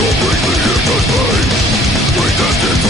Don't bring me in this pain Predestined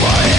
my head